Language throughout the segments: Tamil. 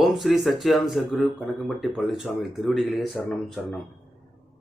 ஓம் ஸ்ரீ சச்சியானந்த சத்குரு கணக்கம்பட்டி பழனிசாமி திருவடிகளே சரணம் சரணம்.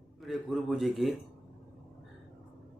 என்னுடைய குரு பூஜைக்கு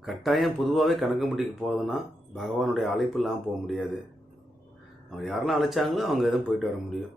கட்டாயம் பொதுவாகவே கணக்கம்பட்டிக்கு போகிறதுனா பகவானுடைய அழைப்பு இல்லாமல் போக முடியாது. அவங்க யாரெல்லாம் அழைச்சாங்களோ அவங்க எதுவும் போயிட்டு வர முடியும்.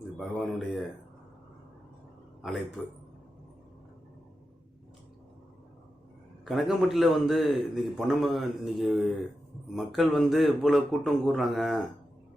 இது பகவானுடைய அழைப்பு. கணக்கம்பட்டியில் வந்து இன்றைக்கி பொன்னம இன்றைக்கி மக்கள் வந்து இவ்வளோ கூட்டம் கூடுறாங்க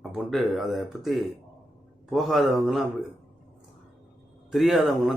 அப்படின்ட்டு அதை பற்றி போகாதவங்களாம் வி-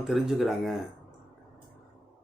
தெரிஞ்சுக்கிறாங்க.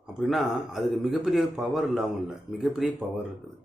அப்படின்னா அதுக்கு மிகப்பெரிய பவர் இல்லாமல் இல்லை மிகப்பெரிய பவர் இருக்குது.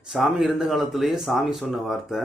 சாமி இருந்த காலத்திலேயே சாமி சொன்ன வார்த்தை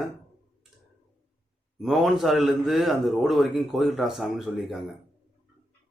மோகன் சாலையிலேருந்து அந்த ரோடு வரைக்கும் கோயில் ராசாமின்னு சொல்லியிருக்காங்க.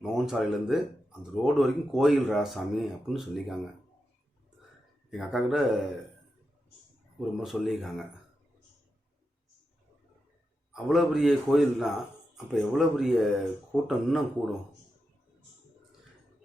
மோகன் சாலையிலேருந்து அந்த ரோடு வரைக்கும் கோயில் ராசாமி அப்படின்னு சொல்லியிருக்காங்க. எங்கள் அக்கா கிட்ட ஒரு முறை சொல்லியிருக்காங்க. அவ்வளோ பெரிய கோயில்னா அப்போ எவ்வளோ பெரிய கூட்டம் இன்னும் கூடும்?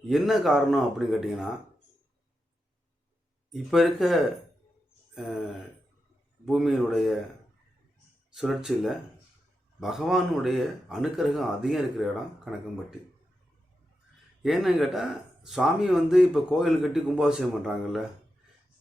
என்ன காரணம் அப்படின்னு கேட்டிங்கன்னா இப்போ இருக்க பூமியினுடைய சுழற்சியில் பகவானுடைய அனுக்கிரகம் அதிகம் இருக்கிற இடம் கணக்கம்பட்டி. ஏன்னு கேட்டால் சுவாமி வந்து இப்போ கோயில் கட்டி கும்பாபிஷேகம் பண்ணுறாங்கல்ல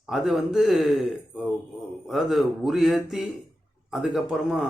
அது வந்து அதாவது உரி ஏற்றி அதுக்கப்புறமா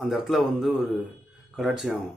அந்த இடத்துல வந்து ஒரு கடாட்சியம்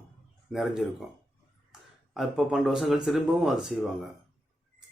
நிறைஞ்சிருக்கும். அப்போ பன்னெண்டு வருஷங்கள் திரும்பவும் அது செய்வாங்க.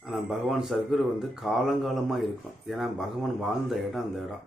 ஆனால் பகவான் சர்க்குரு வந்து காலங்காலமாக இருக்கும். ஏன்னா பகவான் வாழ்ந்த இடம் அந்த இடம்.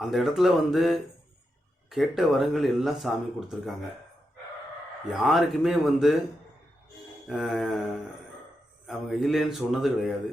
அந்த இடத்துல வந்து கேட்ட வரங்கள் எல்லாம் சாமி கொடுத்துருக்காங்க. யாருக்குமே வந்து அவங்க இல்லைன்னு சொன்னது கிடையாது.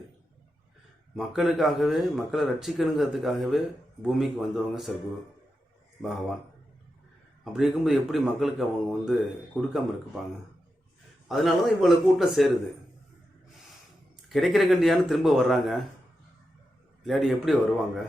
மக்களுக்காகவே மக்களை ரட்சிக்கணுங்கிறதுக்காகவே பூமிக்கு வந்தவங்க சர்க்குரு பகவான். அப்படி இருக்கும்போது எப்படி மக்களுக்கு அவங்க வந்து கொடுக்காம இருப்பாங்க? அதனால தான் இவ்வளோ கூட்டம் சேருது. கிடைக்கிற கண்டியான்னு திரும்ப வர்றாங்க. இல்லாடி எப்படி வருவாங்க?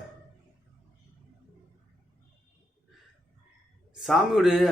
சாமியுடைய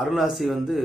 அருளாசி வந்து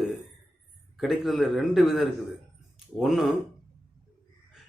கிடைக்கிறதுல ரெண்டு விதம் இருக்குது. ஒன்று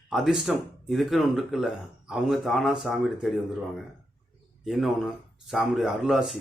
அதிர்ஷ்டம் இதுக்குன்னு ஒன்று இருக்குல்ல. அவங்க தானாக சாமியை தேடி வந்துடுவாங்க இன்னொன்று சாமியுடைய அருளாசி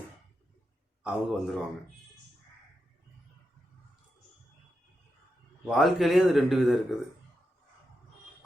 அவங்க வந்துடுவாங்க வாழ்க்கையிலேயே அது ரெண்டு விதம் இருக்குது.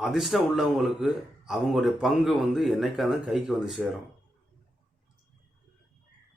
அதிர்ஷ்டம் உள்ளவங்களுக்கு அவங்களுடைய பங்கு வந்து என்னைக்கான கைக்கு வந்து சேரும்.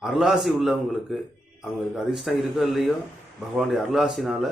அருளாசி உள்ளவங்களுக்கு அவங்களுக்கு அதிர்ஷ்டம் இருக்கோ இல்லையோ பகவானுடைய அருளாசினால்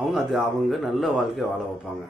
அவங்க அது அவங்க நல்ல வாழ்க்கையை வாழ வைப்பாங்க.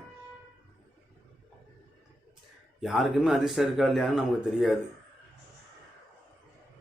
யாருக்குமே அதிர்ஷ்டம் இருக்கா இல்லையான்னு நமக்கு தெரியாது.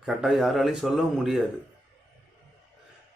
கரெக்டாக யாராலையும் சொல்லவும் முடியாது.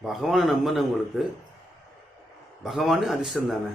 பகவானை நம்பினவங்களுக்கு பகவானே அதிர்ஷ்டம் தானே?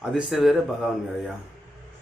அதிர்ஷ்டம் வேற பகவான் வேறையா?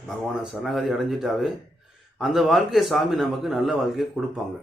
பகவானை சரணாகதி அடைஞ்சிட்டாவே அந்த வாழ்க்கையை சாமி நமக்கு நல்ல வாழ்க்கையை கொடுப்பாங்க.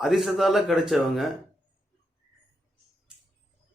அதிர்ஷ்டத்தால் கிடைச்சவங்க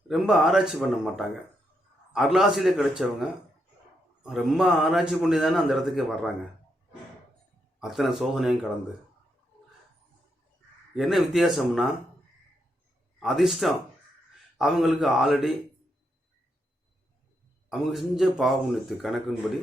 ரொம்ப ஆராய்ச்சி பண்ண மாட்டாங்க. அருளாசியில் கிடைச்சவங்க ரொம்ப ஆராய்ச்சி பண்ணி தானே அந்த இடத்துக்கு வர்றாங்க. அத்தனை சோதனையும் கடந்து. என்ன வித்தியாசம்னா அதிர்ஷ்டம். அவங்களுக்கு ஆல்ரெடி அவங்க செஞ்ச பாவமுன்னத்து கணக்கின்படி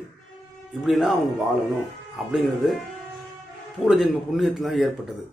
இப்படிலாம் அவங்க வாழணும் அப்படிங்கிறது பூர்வஜென்ம புண்ணியத்திலாம் ஏற்பட்டது.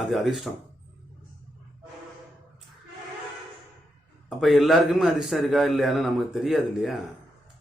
அது அதிர்ஷ்டம். அப்போ எல்லாருக்குமே அதிர்ஷ்டம் இருக்கா இல்லையான்னு நமக்கு தெரியாது இல்லையா?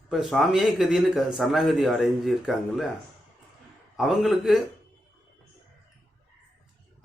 இப்போ சுவாமியே கதின்னு க சரணாகதி அடைஞ்சு இருக்காங்கல்ல அவங்களுக்கு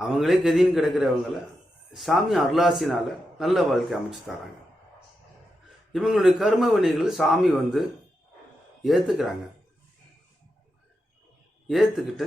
அவங்களே கதின்னு கிடக்கிறவங்கள சாமி அருளாசினால் நல்ல வாழ்க்கை அமைச்சு தராங்க. இவங்களுடைய கர்ம வினைகள் சாமி வந்து ஏற்றுக்கிறாங்க ஏற்றுக்கிட்டு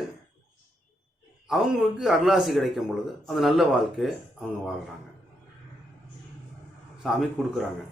அவங்களுக்கு அருளாசி கிடைக்கும் பொழுது அந்த நல்ல வாழ்க்கையை அவங்க வாழ்கிறாங்க சாமி கொடுக்குறாங்க.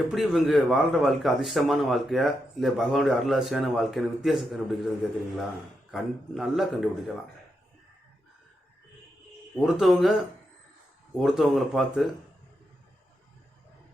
எப்படி இவங்க வாழ்கிற வாழ்க்கை அதிர்ஷ்டமான வாழ்க்கையா இல்லை பகவானுடைய அருளாசியான வாழ்க்கையான வித்தியாசம் கண்டுபிடிக்கிறது கேட்குறீங்களா கண் நல்லா கண்டுபிடிக்கலாம். ஒருத்தவங்க ஒருத்தவங்களை பார்த்து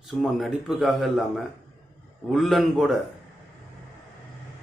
சும்மா நடிப்புக்காக இல்லாமல் உள்ளன்போட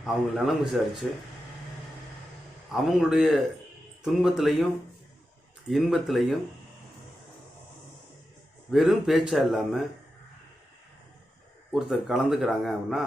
அவங்க நலம் விசாரித்து அவங்களுடைய துன்பத்திலையும் இன்பத்திலையும் வெறும் பேச்சாக இல்லாமல் ஒருத்தர் கலந்துக்கிறாங்க அப்படின்னா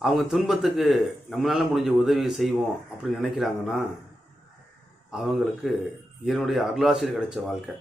அவங்க துன்பத்துக்கு நம்மளால் முடிஞ்ச உதவி செய்வோம் அப்படின்னு நினைக்கிறாங்கன்னா அவங்களுக்கு இதனுடைய அருளாசியில் கிடைச்ச வாழ்க்கை.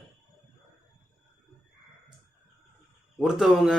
ஒருத்தவங்க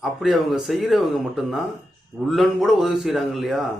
அப்படி அவங்க செய்கிறவங்க மட்டும்தான் உள்ளன்போட உதவி செய்கிறாங்க இல்லையா?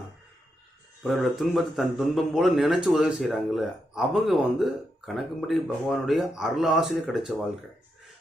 பிறரோட துன்பத்தை தன் துன்பம் போல நினச்சி உதவி செய்கிறாங்கல்ல அவங்க வந்து கணக்குப்படி பகவானுடைய அருளாசியில் கிடைச்ச வாழ்க்கை.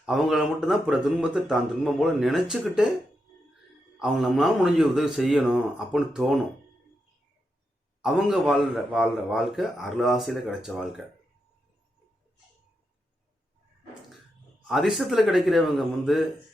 அவங்கள மட்டும்தான் பிற துன்பத்தை தான் துன்பம் போல நினச்சிக்கிட்டு அவங்க நம்மளால் முடிஞ்ச உதவி செய்யணும் அப்படின்னு தோணும். அவங்க வாழ்கிற வாழ்கிற வாழ்க்கை அருளாசியில் கிடைச்ச வாழ்க்கை. அதிர்ஷ்டத்தில் கிடைக்கிறவங்க வந்து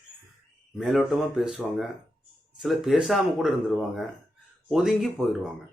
மேலோட்டமாக பேசுவாங்க. சில பேசாமல் கூட இருந்துருவாங்க. ஒதுங்கி போயிடுவாங்க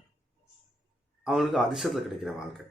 அவங்களுக்கு அதிர்ஷ்டத்தில் கிடைக்கிற வாழ்க்கை.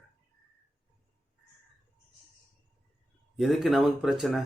எதுக்கு நமக்கு பிரச்சனை?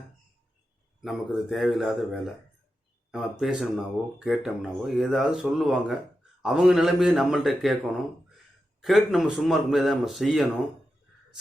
நமக்கு இது தேவையில்லாத வேலை. நம்ம பேசணும்னாவோ கேட்டோம்னாவோ ஏதாவது சொல்லுவாங்க. அவங்க நிலைமையை நம்மள்கிட்ட கேட்கணும். கேட்டு நம்ம சும்மா இருக்கும்போது முடியாது நம்ம செய்யணும்.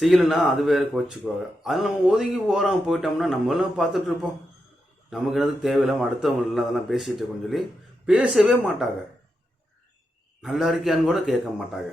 செய்யலைன்னா அது வேறு கோச்சிக்குவாங்க. அதில் நம்ம ஒதுங்கி போகிறோம் போயிட்டோம்னா நம்மளும் பார்த்துட்டு இருப்போம். நமக்கு என்னது தேவையில்லாமல் அடுத்தவங்க அதெல்லாம் பேசிகிட்டு இருக்கோம்னு சொல்லி பேசவே மாட்டாங்க. நல்லா இருக்கியான்னு கூட கேட்க மாட்டாங்க.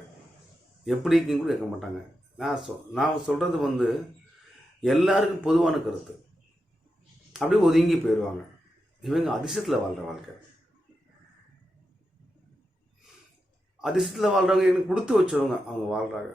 எப்படி இருக்கீங்க கூட கேட்க மாட்டாங்க. நான் சொ நான் சொல்கிறது வந்து எல்லாருக்கும் பொதுவான கருத்து. அப்படியே ஒதுங்கி போயிடுவாங்க இவங்க அதிசயத்தில் வாழ்கிற வாழ்க்கை. அதிசயத்தில் வாழ்கிறவங்க எனக்கு கொடுத்து வச்சவங்க அவங்க வாழ்கிறாங்க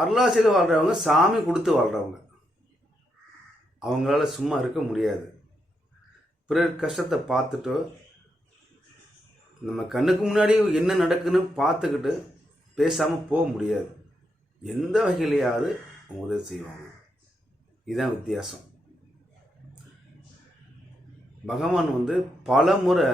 அருளாசியில் வாழ்கிறவங்க சாமி கொடுத்து வாழ்கிறவங்க அவங்களால சும்மா இருக்க முடியாது. பிறர் கஷ்டத்தை பார்த்துட்டு நம்ம கண்ணுக்கு முன்னாடி என்ன நடக்குன்னு பார்த்துக்கிட்டு பேசாமல் போக முடியாது. எந்த வகையிலையாவது அவங்க உதவி செய்வாங்க. இதுதான் வித்தியாசம். பகவான் வந்து பல முறை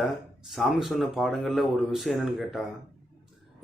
சாமி சொன்ன பாடங்களில் ஒரு விஷயம் என்னென்னு கேட்டால்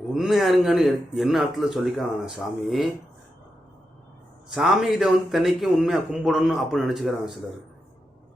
உண்மையாருங்கன்னு என்ன அர்த்தத்தில் சொல்லிக்கிறாங்க சாமி? சாமிகிட்ட வந்து தினைக்கும் உண்மையாக கும்பிடணும் அப்படின்னு நினச்சிக்கிறாங்க சிலர்.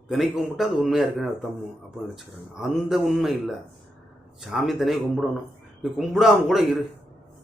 தினைக்கு கும்பிட்டா அது உண்மையாக இருக்குன்னு அர்த்தம் அப்படின்னு நினச்சிக்கிறாங்க. அந்த உண்மை இல்லை. சாமி தினையை கும்பிடணும். நீ கும்பிடாம கூட இரு.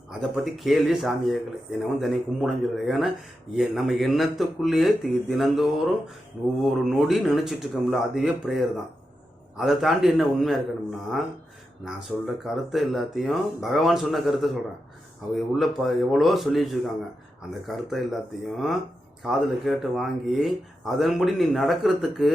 அதை பற்றி கேள்வியே சாமி கேட்கல. என்னை வந்து தினை கும்பிடணும்னு சொல்லலை. ஏன்னா எ- நம்ம எண்ணத்துக்குள்ளேயே தி தினந்தோறும் ஒவ்வொரு நொடி நினச்சிட்டு இருக்கோம்ல அதுவே ப்ரேயர் தான். அதை தாண்டி என்ன உண்மையாக இருக்கணும்னா நான் சொல்கிற கருத்தை எல்லாத்தையும் பகவான் சொன்ன கருத்தை சொல்கிறேன் அவங்க உள்ள ப எவ்வளோ சொல்லி வச்சுருக்காங்க. அந்த கருத்தை எல்லாத்தையும் காதில் கேட்டு வாங்கி அதன்படி நீ நடக்கிறதுக்கு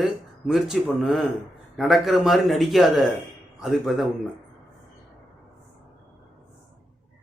முயற்சி பண்ணு. நடக்கிற மாதிரி நடிக்காத. அதுக்கு பேர் தான் உண்மை.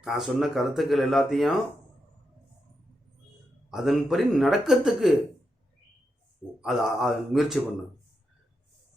நான் சொன்ன கருத்துக்கள் எல்லாத்தையும் அதன்படி நடக்கிறதுக்கு அது அது முயற்சி பண்ணு.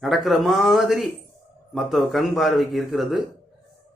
நடக்கிற மாதிரி மற்ற கண் பார்வைக்கு இருக்கிறது.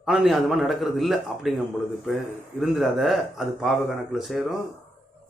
ஆனால் நீ அந்த மாதிரி நடக்கிறது இல்லை அப்படிங்கும் பொழுது இப்போ இருந்துடாத அது பாவ கணக்கில் சேரும்.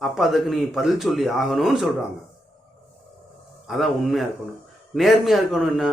அப்போ அதுக்கு நீ பதில் சொல்லி ஆகணும்னு சொல்கிறாங்க அதான் உண்மையாக இருக்கணும். நேர்மையாக இருக்கணும் என்ன?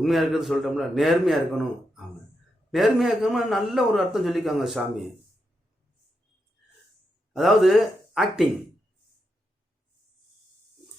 உண்மையாக இருக்கிறது சொல்லிட்டோம்ல நேர்மையாக இருக்கணும். ஆமாம் நேர்மையாக இருக்கணும் நல்ல ஒரு அர்த்தம் சொல்லிக்காங்க சாமி. அதாவது ஆக்டிங்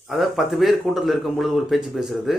அதாவது பத்து பேர் கூட்டத்தில் இருக்கும் பொழுது ஒரு பேச்சு பேசுகிறது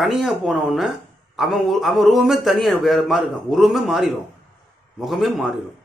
தனியாக போனவுடனே அவன் அவன் உருவமே தனியாக வேறு மாதிரி இருக்கான். உருவமே மாறிடும் முகமே மாறிடும்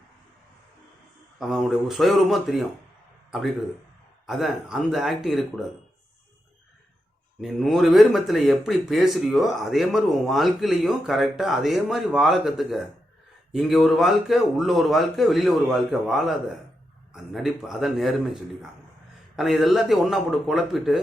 அவனுடைய ஒரு சுய உருவமாக தெரியும் அப்படிங்கிறது. அதான் அந்த ஆக்டிங் இருக்கக்கூடாது. நீ நூறு பேர் மத்தியில் எப்படி பேசுகிறியோ அதே மாதிரி உன் வாழ்க்கையிலையும் கரெக்டாக அதே மாதிரி வாழ கற்றுக்க இங்கே ஒரு வாழ்க்கை உள்ள ஒரு வாழ்க்கை வெளியில் ஒரு வாழ்க்கை. வாழாத. அந்த நடிப்பு. அதான் நேர்மை சொல்லியிருக்காங்க. ஆனால் இது எல்லாத்தையும் ஒன்றா போட்டு குழப்பிட்டு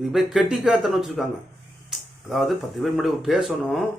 இது போய் கெட்டிக்காத்தன்னு வச்சுருக்காங்க. அதாவது பத்து பேர் முன்னாடி பேசணும்.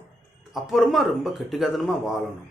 அப்புறமா ரொம்ப கெட்டுக்காதனமாக வாழணும்.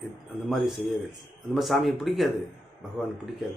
இது- அந்த மாதிரி செய்ய அந்த மாதிரி சாமியை பிடிக்காது. பகவானுக்கு பிடிக்காது.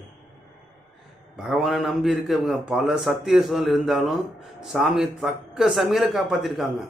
பகவானை நம்பி இருக்கவங்க பல சத்திய சூழல் இருந்தாலும் சாமியை தக்க சமையலை காப்பாற்றிருக்காங்க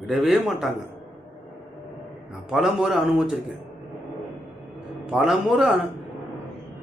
விடவே மாட்டாங்க. நான் பல முறை அனுபவிச்சிருக்கேன். பல முறை அனு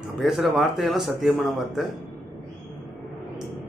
நான் பேசுகிற வார்த்தையெல்லாம் சத்தியமான வார்த்தை.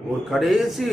ஒரு கடைசி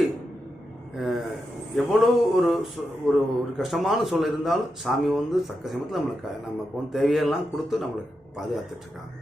எவ்வளோ ஒரு சு- ஒரு ஒரு கஷ்டமான சொல்ல இருந்தாலும் சாமி வந்து சக்க சமயத்தில் நம்மளுக்கு நமக்கு வந்து தேவையெல்லாம் கொடுத்து நம்மளுக்கு பாதுகாத்துட்ருக்காங்க.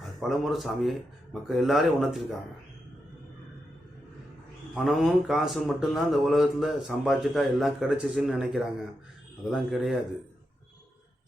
அது பலமுறை சாமியை மக்கள் எல்லாரையும் உணர்த்திருக்காங்க. பணமும் காசும் மட்டும்தான் இந்த உலகத்தில் சம்பாதிச்சிட்டா எல்லாம் கிடச்சிச்சின்னு நினைக்கிறாங்க. அதெல்லாம் கிடையாது.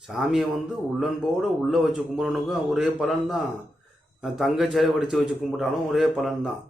சாமியை வந்து உள்ளன்போடு உள்ளே வச்சு கும்பிட்றனுக்கும் ஒரே பலன் தான் தங்க வடித்து வச்சு கும்பிட்டாலும் ஒரே பலன் தான்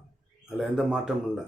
அதில் எந்த மாற்றமும் இல்லை.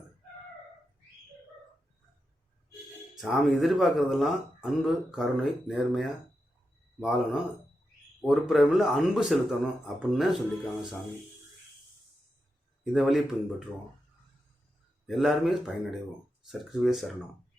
சாமி எதிர்பார்க்குறதெல்லாம் அன்பு கருணை நேர்மையாக வாழணும். ஒரு பிரமில் அன்பு செலுத்தணும் அப்படின்னு சொல்லியிருக்காங்க சாமி. இந்த வழியை பின்பற்றுவோம். எல்லாருமே பயனடைவோம். சர்க்கரவே சரணம்.